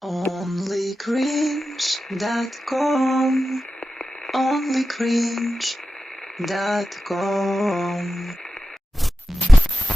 onlycringe.com onlycringe.com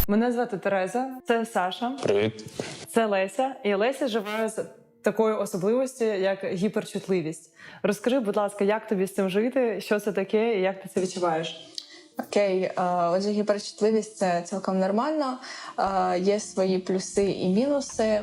Мене звати Тереза, це Саша, Привіт. це Леся. І Леся живе з такою особливістю, як гіперчутливість. Розкажи, будь ласка, як тобі з цим жити, що це таке і як ти це відчуваєш? Окей, е, отже, гіперчутливість це цілком нормально. Е, Є свої плюси і мінуси.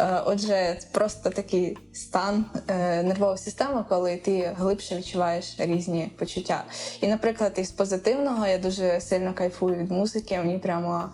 Е, Отже, просто такий стан е, нервової системи, коли ти глибше відчуваєш різні почуття. І, наприклад, із позитивного я дуже сильно кайфую від музики. Мені прямо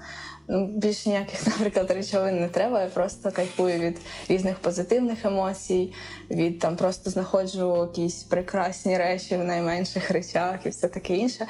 ну, більш ніяких, наприклад, речовин не треба. Я просто кайфую від різних позитивних емоцій, від там просто знаходжу якісь прекрасні речі в найменших речах і все таке інше.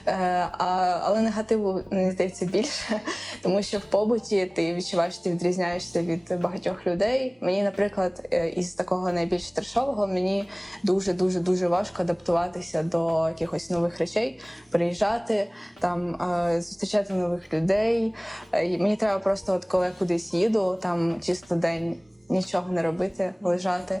Е, а, але негативу мені здається більше, тому що в побуті ти відчуваєш, ти відрізняєшся від багатьох людей. Мені, наприклад, е, із такого найбільш трешового мені дуже дуже дуже важко адаптуватися до якихось нових речей, приїжджати там, е, зустрічати нових людей. Е, Мені треба просто, от коли я кудись їду, там чисто день. Нічого не робити, лежати.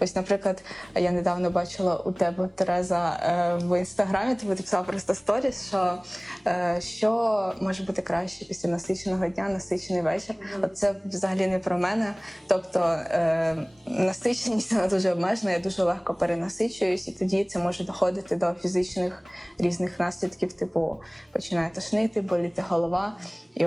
Ось, наприклад, я недавно бачила у тебе Тереза е, в інстаграмі. Ти написала просто сторіс, що е, що може бути краще після насиченого дня, насичений вечір. От це взагалі не про мене. Тобто е, насиченість вона дуже обмежена, я дуже легко перенасичуюсь, і тоді це може доходити до фізичних різних наслідків, типу починає тошнити, боліти голова. І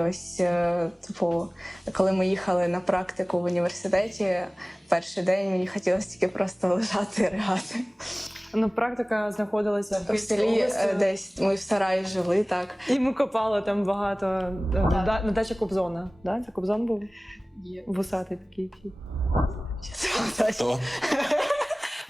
ось, типу, коли ми їхали на практику в університеті, перший день мені хотілося тільки просто лежати і ригати. Ну, практика знаходилася В селі е, десь ми в сараї жили так. І ми копали там багато е, на да- на дачі Кобзона. Да? Це Кобзон був? Вусатий такий. Хто?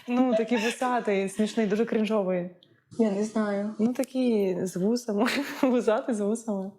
Ну, такий вусатий, смішний, дуже крінжовий. Я не знаю. Ну, такий з вусами. Вусатий з вусами.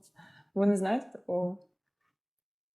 Ви не знаєте такого?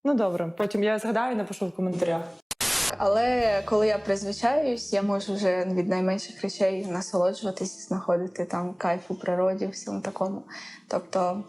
Ну, добре, потім я згадаю і напишу в коментарях. Але коли я призвичаюсь, я можу вже від найменших речей насолоджуватись, знаходити там кайф у природі, всьому такому. Тобто,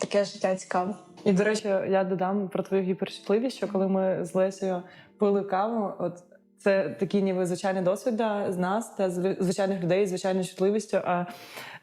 таке життя цікаве. І, до речі, я додам про твою гіперчутливість, що коли ми з Лесею пили каву, от це такий ніби звичайний досвід да, з нас та звичайних людей звичайною чутливістю. А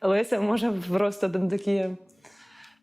Леся може просто там такі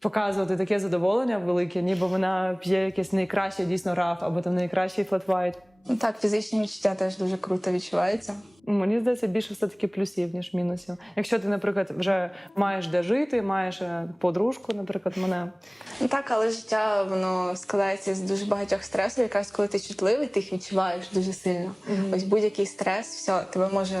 показувати таке задоволення велике, ніби вона п'є якийсь найкращий дійсно раф або там найкращий флетвайт. Ну так, фізичні відчуття теж дуже круто відчуваються. Мені здається, більше все таки плюсів, ніж мінусів. Якщо ти, наприклад, вже маєш де жити, маєш е, подружку, наприклад, мене. Ну так, але життя воно складається з дуже багатьох стресів. Якраз коли ти чутливий, ти їх відчуваєш дуже сильно. Ось будь-який стрес, все, тебе може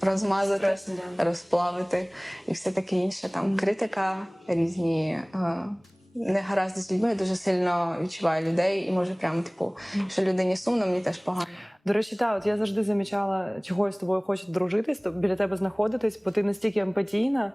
розмазати, Стрес, розплавити і все таке інше. Там критика, різні. Е- Негаразди з людьми я дуже сильно відчуваю людей, і може прямо типу, що людині сумно, мені теж погано. До речі, так, от я завжди замічала, чого я з тобою хочу дружитись, то біля тебе знаходитись, бо ти настільки емпатійна,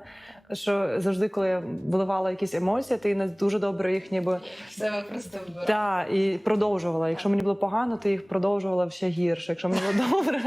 що завжди, коли я виливала якісь емоції, ти не дуже добре їх ніби Себе просто та і продовжувала. Якщо мені було погано, ти їх продовжувала ще гірше. Якщо мені було добре,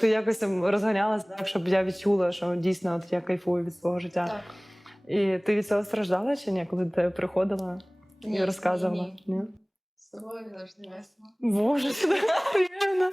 ти якось там розганялась так, щоб я відчула, що дійсно от я кайфую від свого життя. Так. І ти від цього страждала чи ні, коли ти приходила і Ні, розказувала? ні, З тобою завжди весело. Боже, це так приємно.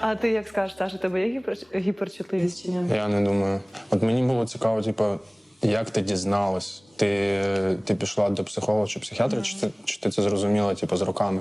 А ти як скажеш, Саша, у тебе є гіпер... гіперчутливість чи ні? Я не думаю. От мені було цікаво, типу, як ти дізналась? Ти, ти пішла до психолога чи психіатра, чи, ти, чи ти це зрозуміла типу, з роками?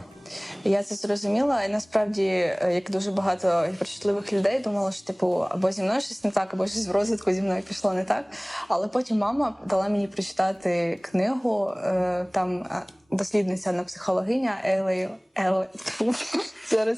Я це зрозуміла, і насправді, е, як дуже багато гіперчутливих людей, думала, що типу або зі мною щось не так, або щось в розвитку зі мною пішло не так. Але потім мама дала мені прочитати книгу. е, Там е, дослідниця на психологиня Елей Елей зараз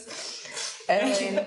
Елейн.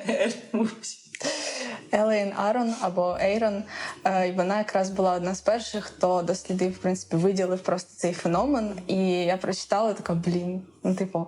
Елейн Арон або Ейрон, Е, і вона якраз була одна з перших, хто дослідив, в принципі, виділив просто цей феномен. І я прочитала така, блін. Ну, типу,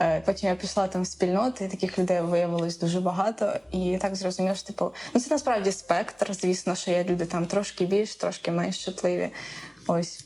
е, потім я пішла там в спільноти, і таких людей виявилось дуже багато. І я так зрозуміла, що типу, ну це насправді спектр. Звісно, що є люди там трошки більш, трошки менш чутливі. Ось.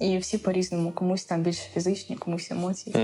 І всі по-різному, комусь там більше фізичні, комусь емоції.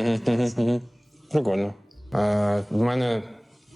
Прикольно. Е, в мене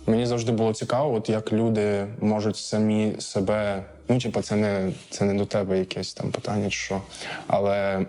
мені завжди було цікаво, от як люди можуть самі себе. Ну, типу, це не, це не до тебе якесь там питання, чи що. Але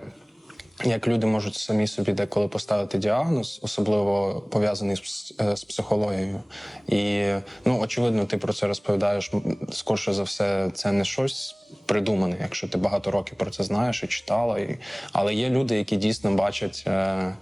як люди можуть самі собі деколи поставити діагноз, особливо пов'язаний з, е, з психологією. І ну, очевидно, ти про це розповідаєш. Скорше за все, це не щось придумане, якщо ти багато років про це знаєш і читала. І... Але є люди, які дійсно бачать. Е...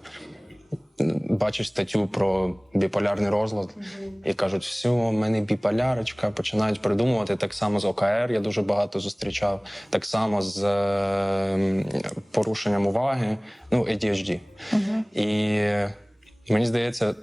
Бачать статтю про біполярний розлад і кажуть, все, в мене біполярочка, починають придумувати так само з ОКР. Я дуже багато зустрічав, так само з е, порушенням уваги, ну ADHD. І мені здається,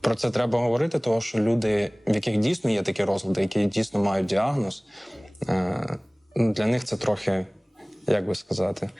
про це треба говорити, тому що люди, в яких дійсно є такі розлади, які дійсно мають діагноз, е, ну, для них це трохи, як би сказати.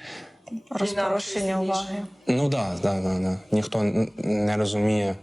Розпорошення уваги. Ну да, да, да, да. Ніхто не розуміє,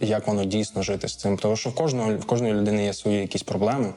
як воно дійсно жити з цим. Тому що в кожного в кожної людини є свої якісь проблеми.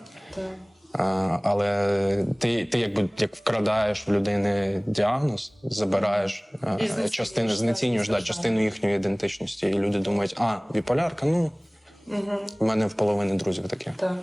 А, але ти, ти якби як вкрадаєш в людини діагноз, забираєш а, частину, так, знецінюєш да, частину їхньої ідентичності. І люди думають, а, біполярка, ну в мене в половини друзів таке. Так.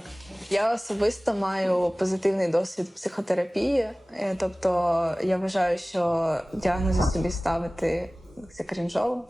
Я особисто маю позитивний досвід психотерапії, Е, тобто я вважаю, що діагнози собі ставити це крінжово.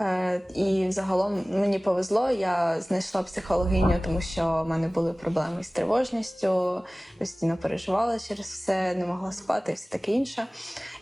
Е, І загалом мені повезло, я знайшла психологиню, тому що в мене були проблеми з тривожністю, постійно переживала через все, не могла спати і все таке інше.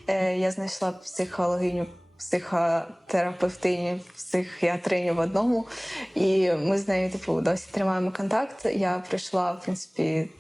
Е, Я знайшла психологиню психотерапевтині, психіатрині в одному. І ми з нею, типу, досі тримаємо контакт. Я прийшла, в принципі,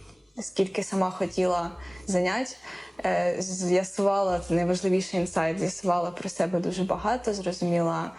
скільки сама хотіла занять. Е, З'ясувала найважливіший інсайт, з'ясувала про себе дуже багато, зрозуміла,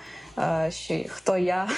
що хто я,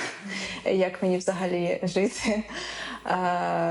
як мені взагалі жити.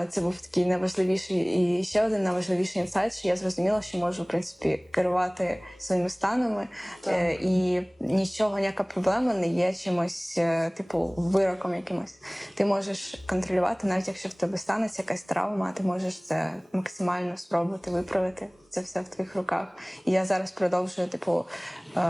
Це був такий найважливіший і ще один найважливіший інсайт, що я зрозуміла, що можу в принципі керувати своїми станами, Е, і нічого, ніяка проблема не є чимось, е, типу, вироком якимось. Ти можеш контролювати, навіть якщо в тебе станеться якась травма, ти можеш це максимально спробувати виправити. Це все в твоїх руках. І я зараз продовжую, типу, е,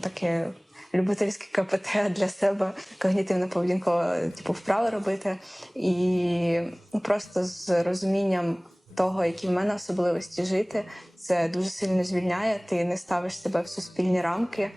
таке любительське КПТ для себе, когнітивно поведінково типу, вправи робити. І просто з розумінням того, які в мене особливості жити, це дуже сильно звільняє. Ти не ставиш себе в суспільні рамки.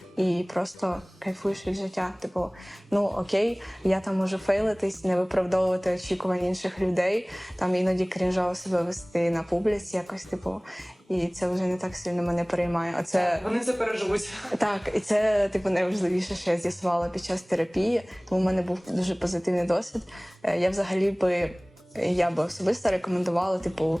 І просто кайфуєш від життя. Типу, ну окей, я там можу фейлитись, не виправдовувати очікувань інших людей, там іноді крінжово себе вести на публіці, якось типу, і це вже не так сильно мене переймає. А це Вони це переживуть. так, і це типу найважливіше, що я з'ясувала під час терапії. Тому в мене був дуже позитивний досвід. Е, Я взагалі би я би особисто рекомендувала, типу,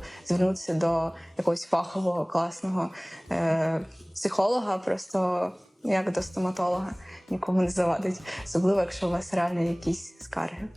звернутися до якогось фахового класного е, психолога, просто як до стоматолога, нікому не завадить, особливо якщо у вас реально якісь скарги.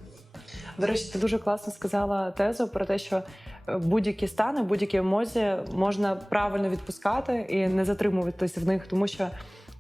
До речі, ти дуже класно сказала тезу про те, що е, будь-які стани, будь-які емоції можна правильно відпускати і не затримуватися в них, тому що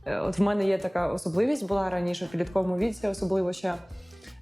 е, от в мене є така особливість, була раніше в підлітковому віці, особливо що.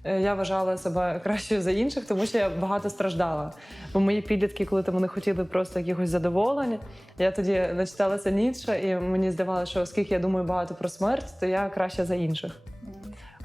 Е, Я вважала себе кращою за інших, тому що я багато страждала. Бо мої підлітки, коли там вони хотіли просто якихось задоволень, я тоді начиталася Ніцше, і мені здавалося, що оскільки я думаю багато про смерть, то я краща за інших.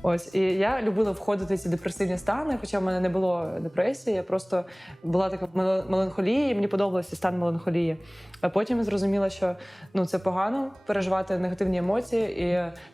Ось і я любила входити в ці депресивні стани, хоча в мене не було депресії. Я просто була така в меланхолії, і мені подобався стан меланхолії. А потім я зрозуміла, що ну це погано переживати негативні емоції, і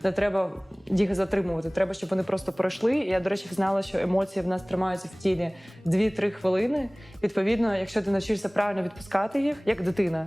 не треба їх затримувати. Треба, щоб вони просто пройшли. І я, до речі, знала, що емоції в нас тримаються в тілі 2-3 хвилини. Відповідно, якщо ти навчишся правильно відпускати їх, як дитина.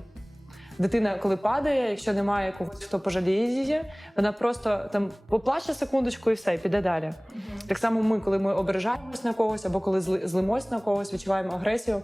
Дитина, коли падає, якщо немає когось, хто пожаліє її, вона просто там поплаче секундочку і все, і піде далі. Так само ми, коли ми ображаємось на когось або коли злимось на когось, відчуваємо агресію.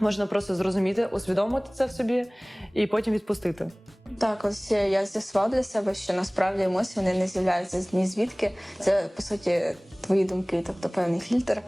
Можна просто зрозуміти, усвідомити це в собі і потім відпустити. Так, ось я з'ясував для себе, що насправді емоції вони не з'являються ні звідки. Це по суті твої думки, тобто певний фільтр.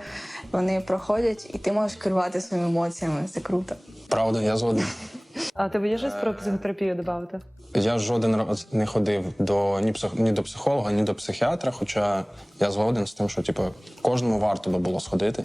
Вони проходять, і ти можеш керувати своїми емоціями. Це круто. Правда, я згоден. А тебе є щось про психотерапію додати? Я жоден раз не ходив до ні, псих, ні до психолога, ні до психіатра, хоча я згоден з тим, що типу, кожному варто би було сходити.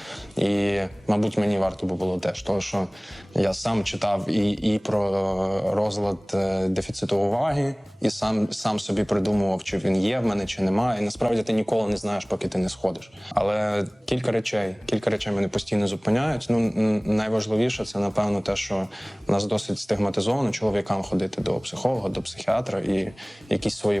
І, мабуть, мені варто би було теж, тому що я сам читав і, і про розлад е, дефіциту уваги, і сам, сам собі придумував, чи він є в мене, чи немає. І насправді ти ніколи не знаєш, поки ти не сходиш. Але кілька речей, кілька речей мене постійно зупиняють. Ну, найважливіше це, напевно, те, що в нас досить стигматизовано чоловікам ходити до психолога. до психіатра і якісь свої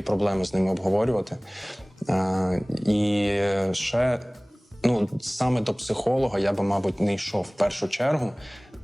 проблеми з ними обговорювати. Е, І ще ну, саме до психолога я би, мабуть, не йшов в першу чергу,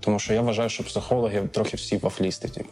тому що я вважаю, що психологи трохи всі вафлісти. Типу.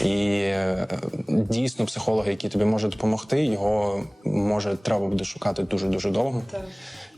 І е, дійсно психологи, які тобі можуть допомогти, його може треба буде шукати дуже-дуже довго.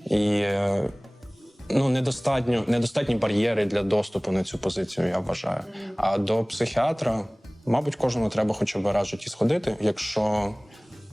І е, ну, недостатньо, недостатні бар'єри для доступу на цю позицію, я вважаю. А до психіатра, мабуть, кожному треба хоча б раз житті сходити, якщо,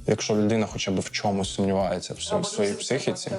якщо людина хоча б в чомусь сумнівається в своїй- в своїй психіці.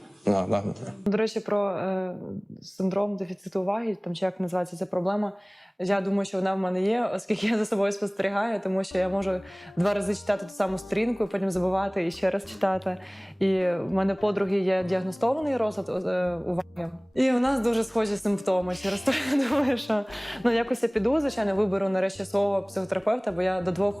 Да, да, да. До речі, про е, синдром дефіциту уваги, там чи як називається ця проблема. Я думаю, що вона в мене є, оскільки я за собою спостерігаю, тому що я можу два рази читати ту саму сторінку, і потім забувати і ще раз читати. І в мене подруги є діагностований розлад е, уваги. І у нас дуже схожі симптоми. Через то я думаю, що ну якось я піду, звичайно, виберу нарешті свого психотерапевта, бо я до двох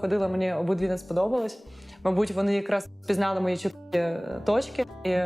ходила, мені обидві не сподобались. Мабуть, вони якраз пізнали мої чуткі е, точки, і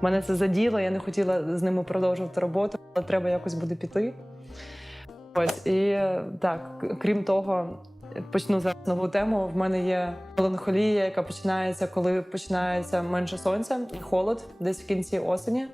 мене це заділо. Я не хотіла з ними продовжувати роботу, але треба якось буде піти. Ось і так, крім того, почну зараз нову тему. В мене є меланхолія, яка починається, коли починається менше сонця і холод, десь в кінці осені.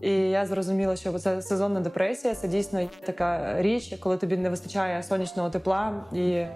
І я зрозуміла, що це сезонна депресія. Це дійсно є така річ, коли тобі не вистачає сонячного тепла і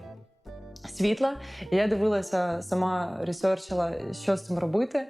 світла. І я дивилася, сама ресерчила, що з цим робити.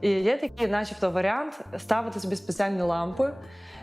І є такий, начебто, варіант ставити собі спеціальні лампи,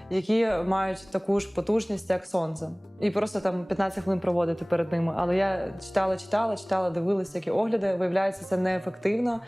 які мають таку ж потужність, як сонце, і просто там 15 хвилин проводити перед ними. Але я читала, читала, читала, дивилася, які огляди. Виявляється, це неефективно.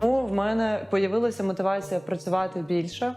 Тому в мене з'явилася мотивація працювати більше.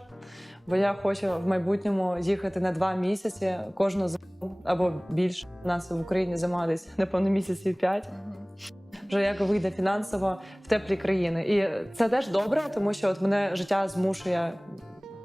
Бо я хочу в майбутньому їхати на два місяці кожну зиму або більше. У нас в Україні зима десь напевно місяців п'ять. Вже як вийде фінансово в теплі країни, і це теж добре, тому що от мене життя змушує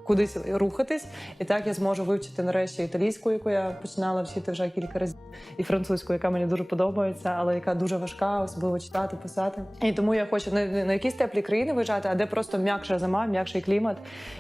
кудись рухатись, і так я зможу вивчити нарешті італійську, яку я починала вчити вже кілька разів, і французьку, яка мені дуже подобається, але яка дуже важка, особливо читати, писати. І тому я хочу не на якісь теплі країни виїжджати, а де просто м'якша зима, м'якший клімат.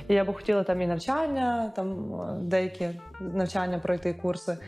І я би хотіла там і навчання, там е, деякі навчання пройти курси.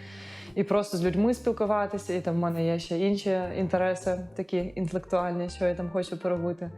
І просто з людьми спілкуватися, і там в мене є ще інші інтереси, такі інтелектуальні, що я там хочу поробити.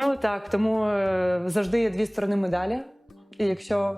Ну так, тому е, завжди є дві сторони медалі. І якщо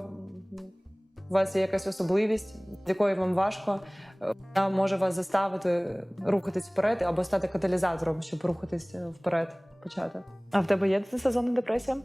у вас є якась особливість, з якою вам важко, е, вона може вас заставити рухатись вперед або стати каталізатором, щоб рухатись е, вперед почати. А в тебе є сезонна депресія?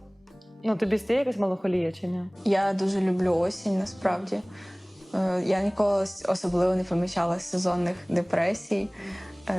Ну тобі стає якась меланхолія чи ні? Я дуже люблю осінь, насправді. Е, Я ніколи особливо не помічала сезонних депресій.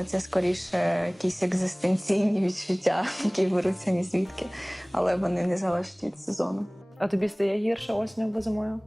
Це скоріше якісь екзистенційні відчуття, які беруться ні звідки, але вони не залежать від сезону. А тобі стає гірше осінню або зимою?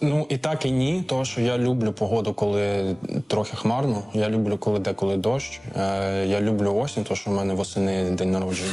Ну і так і ні, тому що я люблю погоду, коли трохи хмарно. Я люблю, коли деколи дощ. Е, я люблю осінь, тому що в мене восени день народження.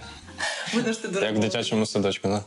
Як в дитячому садочку, да?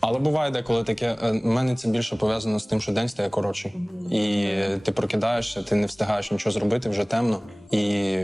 Але буває деколи таке. е, У мене це більше пов'язано з тим, що день стає коротший. І ти прокидаєшся, ти не встигаєш нічого зробити, вже темно, і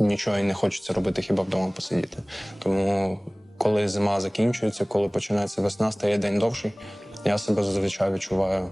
нічого і не хочеться робити, хіба вдома посидіти. Тому, коли зима закінчується, коли починається весна, стає день довший, я себе зазвичай відчуваю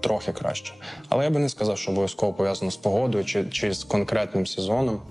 трохи краще. Але я би не сказав, що обов'язково пов'язано з погодою чи, чи з конкретним сезоном,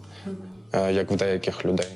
е, як в деяких людей.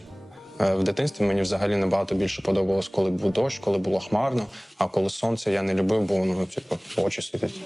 Е, В дитинстві мені взагалі набагато більше подобалось, коли був дощ, коли було хмарно, а коли сонце я не любив, бо воно типу очі світить.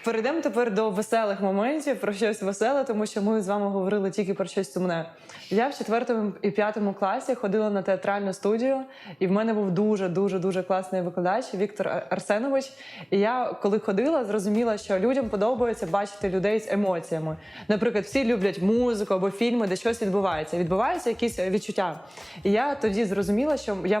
Перейдемо тепер до веселих моментів про щось веселе, тому що ми з вами говорили тільки про щось сумне. Я в четвертому і п'ятому класі ходила на театральну студію, і в мене був дуже дуже дуже класний викладач Віктор Арсенович. І я, коли ходила, зрозуміла, що людям подобається бачити людей з емоціями. Наприклад, всі люблять музику або фільми, де щось відбувається. Відбуваються якісь відчуття. І я тоді зрозуміла, що я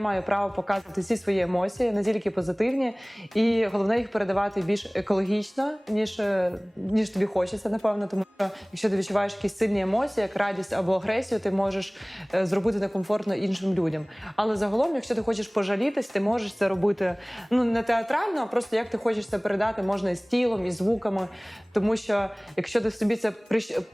маю право показувати всі свої емоції, не тільки позитивні, і головне їх передавати більш екологічно, ніж, е, ніж тобі хочеться, напевно. Тому що якщо ти відчуваєш якісь сильні емоції, як радість або агресію, ти можеш е, зробити некомфортно іншим людям. Але загалом, якщо ти хочеш пожалітись, ти можеш це робити ну не театрально, а просто як ти хочеш це передати, можна і з тілом, і звуками. Тому що якщо ти собі це прищ-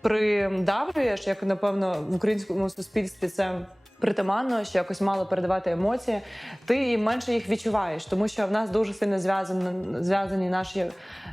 придавлюєш, як напевно в українському суспільстві це притаманно, що якось мало передавати емоції, ти менше їх відчуваєш, тому що в нас дуже сильно зв'язані, зв'язані наші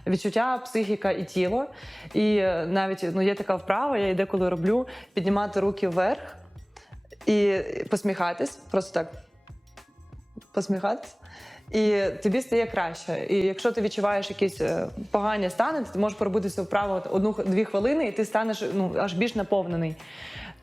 відчуття, психіка і тіло. І е, навіть ну, є така вправа, я її деколи роблю, піднімати руки вверх і посміхатись, просто так посміхатись. І тобі стає краще. І якщо ти відчуваєш якісь е, погані стани, ти можеш поробити цю вправу одну-дві хвилини, і ти станеш ну, аж більш наповнений.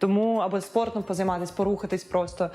Тому або спортом позайматись, порухатись просто.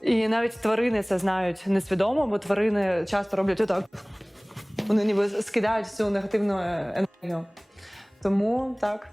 І навіть тварини це знають несвідомо, бо тварини часто роблять отак. Вони ніби скидають цю негативну е, енергію. Тому так.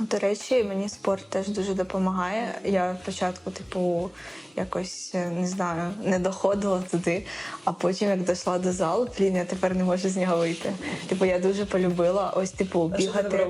До речі, мені спорт теж дуже допомагає. Я спочатку, типу, якось е, не знаю, не доходила туди, а потім, як дійшла до залу, блін, я тепер не можу з нього вийти. Типу, я дуже полюбила ось, типу, бігати,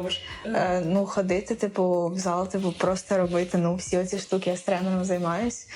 е, ну, ходити, типу, в зал, типу, просто робити. Ну, всі оці штуки я з тренером займаюсь,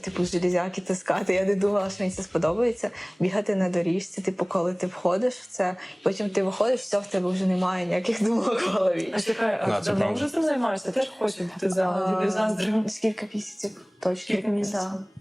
типу, железяки таскати. Я не думала, що мені це сподобається. Бігати на доріжці, типу, коли ти входиш в це, потім ти виходиш, все, в тебе вже немає ніяких думок в голові. А чекай, а Да, давно вже цим займаєшся? Теж хочу піти в зал. Скільки місяців? Точно. Кілька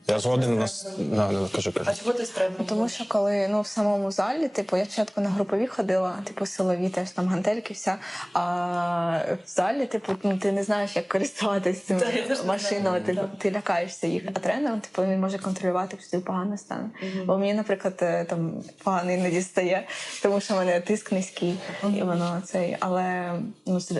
Я згоден на с- да, да, кажи, кажи. чого ти з тренером? Тому що коли ну в самому залі, типу, я спочатку на групові ходила, типу силові теж там гантельки, вся. А в залі, типу, ну ти не знаєш, як користуватися Так, не машинами, знаю, ти, ти лякаєшся їх. А тренер, типу, він може контролювати, якщо тобі погано стане. Бо мені, наприклад, е, там погано іноді стає, тому що в мене тиск низький, і воно цей, але ну це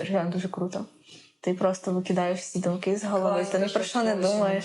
реально дуже круто. Ти просто викидаєш всі думки з голови, ти ні про що не думаєш.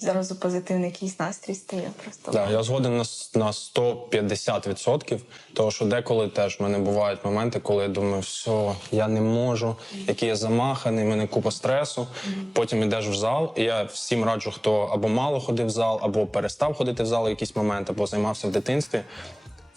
Зразу позитивний якийсь настрій стає просто. Да, я згоден на, с- на 150%, тому що деколи теж в мене бувають моменти, коли я думаю, все, я не можу, який я замаханий, в мене купа стресу. Потім йдеш в зал, і я всім раджу, хто або мало ходив в зал, або перестав ходити в зал в якийсь момент, або займався в дитинстві.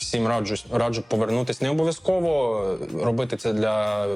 Всім раджу, раджу повернутися. Не обов'язково робити це для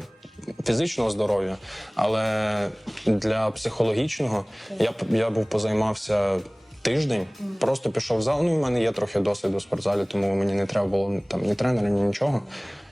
фізичного здоров'я, але для психологічного я, я був позаймався тиждень, просто пішов в зал. Ну, в мене є трохи досвіду в спортзалі, тому мені не треба було там ні тренера, ні нічого.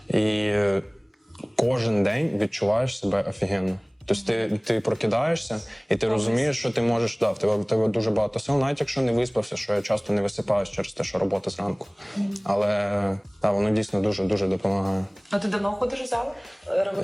І е, кожен день відчуваєш себе офігенно. Тобто ти, ти прокидаєшся і ти розумієш, що ти можеш да, в тебе, в тебе дуже багато сил, навіть якщо не виспався, що я часто не висипаюсь через те, що робота зранку. Але да, воно дійсно дуже дуже допомагає. А ти давно ходиш в зал?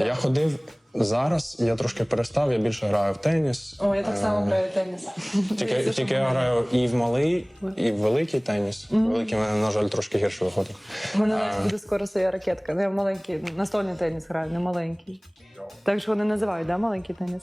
Я ходив зараз, я трошки перестав, я більше граю в теніс. О, я так само граю в теніс. Тільки, тільки я граю і в малий, і в великий теніс. Великий в мене, на жаль, трошки гірше виходить. У мене навіть буде скоро своя ракетка. Ну, я маленький настольний теніс граю, не маленький. Так що вони називають, да, маленький теніс?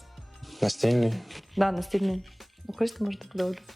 Настільний. Да, настільний. Ну, Хочете, можете подивитися.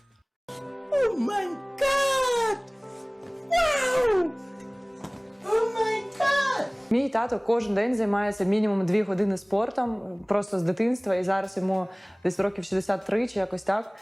Мій тато кожен день займається мінімум дві години спортом, просто з дитинства, і зараз йому десь років 63 чи якось так.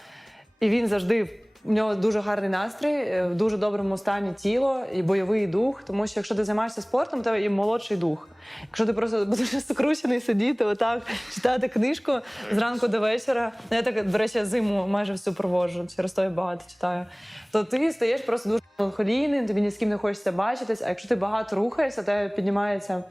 І він завжди у нього дуже гарний настрій, е, в дуже доброму стані тіло і бойовий дух. Тому що якщо ти займаєшся спортом, то і молодший дух. Якщо ти просто будеш скручений сидіти, отак читати книжку зранку до вечора. Ну, я так, до речі, зиму майже всю проводжу, через то я багато читаю. То ти стаєш просто дуже меланхолійним, тобі ні з ким не хочеться бачитись. А якщо ти багато рухаєшся, тебе піднімається.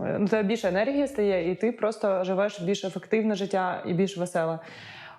е, Ну, тебе більше енергії стає, і ти просто живеш більш ефективне життя і більш веселе.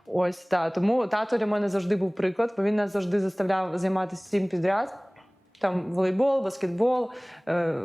Ось так. Тому тато для мене завжди був приклад, бо він нас завжди заставляв займатися всім підряд. Там волейбол, баскетбол, е,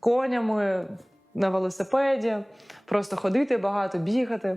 конями на велосипеді, просто ходити багато, бігати.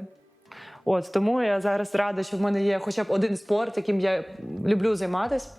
От тому я зараз рада, що в мене є хоча б один спорт, яким я люблю займатися.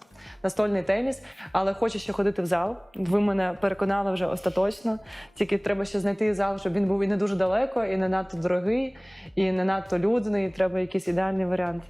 Настольний теніс, але хочу ще ходити в зал. Ви мене переконали вже остаточно. Тільки треба ще знайти зал, щоб він був і не дуже далеко, і не надто дорогий, і не надто людний. Треба якийсь ідеальний варіант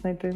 знайти.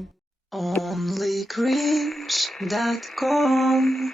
onlycringe.com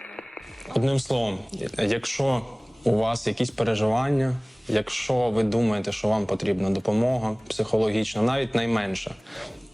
Одним словом, якщо у вас якісь переживання, якщо ви думаєте, що вам потрібна допомога психологічна, навіть найменша,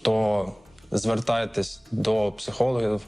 то звертайтесь до психологів.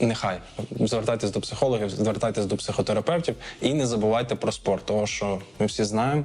Нехай звертайтесь до психологів, звертайтесь до психотерапевтів і не забувайте про спорт, тому що ми всі знаємо,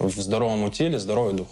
в здоровому тілі здоровий дух.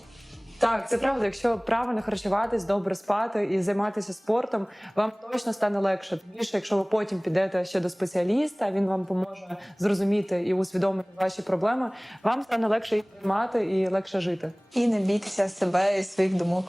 Так, це правда. Якщо правильно харчуватись, добре спати і займатися спортом, вам точно стане легше. Тим Більше, якщо ви потім підете ще до спеціаліста, він вам поможе зрозуміти і усвідомити ваші проблеми. Вам стане легше їх приймати і легше жити. І не бійтеся себе і своїх думок.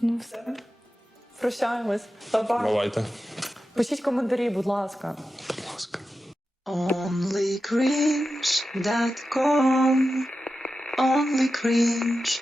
Ну все. Прощаємось. Па-па. Бувайте, Пишіть коментарі, будь ласка. будь ласка. onlycringe.com onlycringe.com